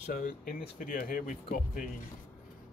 So in this video here we've got the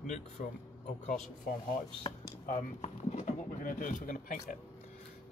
Nuc from Old Castle Farm Hives um, and what we're going to do is we're going to paint it.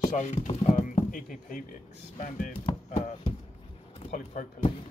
So um, EPP expanded uh, polypropylene,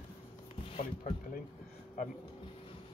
polypropylene, um,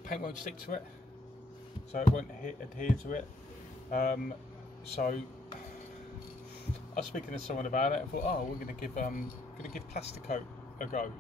paint won't stick to it so it won't adhere to it. Um, so I was speaking to someone about it. I thought, oh, we're going to give um, going to give Plastikote a go.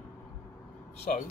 So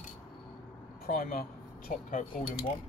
primer, top coat, all in one.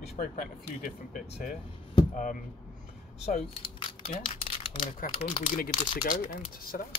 We spray paint a few different bits here. Um, so yeah, I'm going to crack on. We're going to give this a go and set up.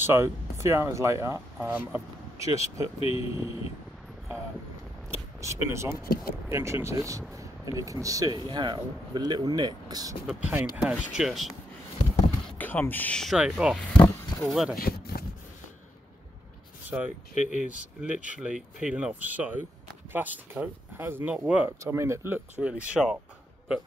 So a few hours later, um, I've just put the uh, spinners on, the entrances, and you can see how the little nicks, the paint has just come straight off already. So it is literally peeling off. So Plastikote has not worked. I mean, it looks really sharp, but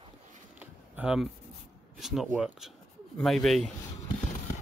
um, it's not worked. Maybe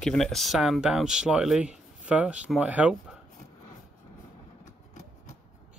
Giving it a sand down slightly first might help.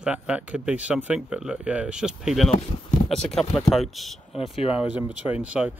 That, that could be something, but look, yeah, it's just peeling off. That's a couple of coats and a few hours in between. So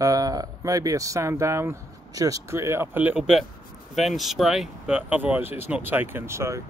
uh, maybe a sand down, just grit it up a little bit, then spray, but otherwise it's not taken. So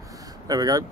there we go.